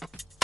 We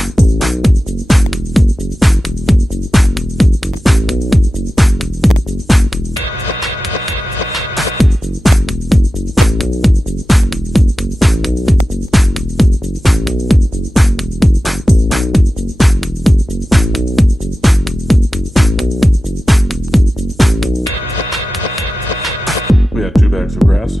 had two bags of grass,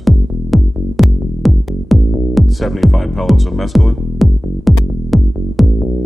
75 pellets of mescaline,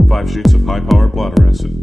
five sheets of high powered bladder acid,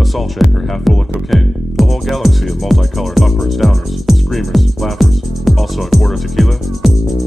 a salt shaker half full of cocaine, a whole galaxy of multicolored uppers, downers, screamers, laughers, also a quarter tequila,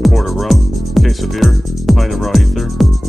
quarter rum, case of beer, pint of raw ether,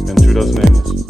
and two dozen animals.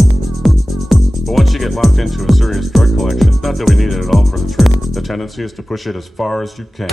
But once you get locked into a serious drug collection, not that we need it at all for the trip, the tendency is to push it as far as you can.